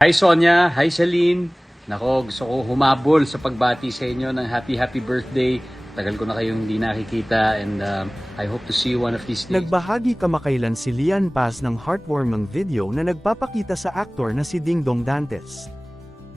Hi Sonia, hi Celine. Nako, gusto ko humabol sa pagbati sa inyo ng happy happy birthday. Tagal ko na kayong hindi nakikita and um, I hope to see you one of these days. Nagbahagi kamakailan si Lian Paz ng heartwarming video na nagpapakita sa aktor na si Ding Dong Dantes.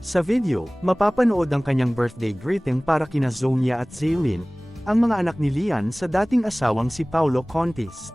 Sa video, mapapanood ang kanyang birthday greeting para kina Zonia at Zaylin, ang mga anak ni Lian sa dating asawang si Paulo Contis.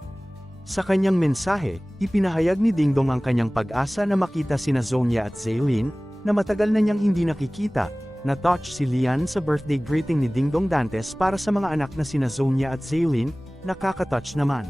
Sa kanyang mensahe, ipinahayag ni Ding Dong ang kanyang pag-asa na makita sina Zonia at Zaylin, na matagal na niyang hindi nakikita, na touch si Lian sa birthday greeting ni Ding Dong Dantes para sa mga anak na sina Zonia at Zaylin, nakaka-touch naman.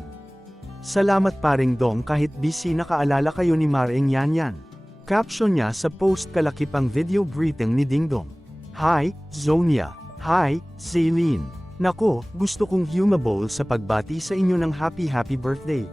Salamat paring Dong kahit busy nakaalala kayo ni Maring Yan Yan. Caption niya sa post kalakip ang video greeting ni Ding Dong. Hi, Zonia. Hi, Zaylin. Nako, gusto kong humable sa pagbati sa inyo ng happy happy birthday.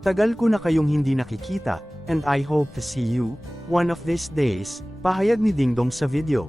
Tagal ko na kayong hindi nakikita, and I hope to see you, one of these days, pahayag ni Ding Dong sa video.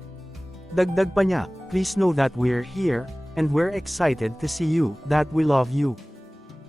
Dagdag pa niya, please know that we're here, and we're excited to see you, that we love you.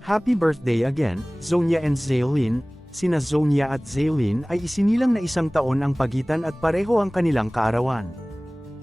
Happy birthday again, Zonia and Zaylin. Sina Zonia at Zaylin ay isinilang na isang taon ang pagitan at pareho ang kanilang kaarawan.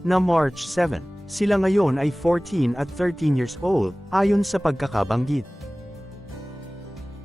Na March 7, sila ngayon ay 14 at 13 years old, ayon sa pagkakabanggit.